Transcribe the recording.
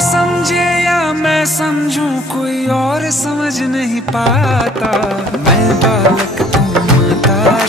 समझे या मैं समझू कोई और समझ नहीं पाता। मैं बालक तुम माता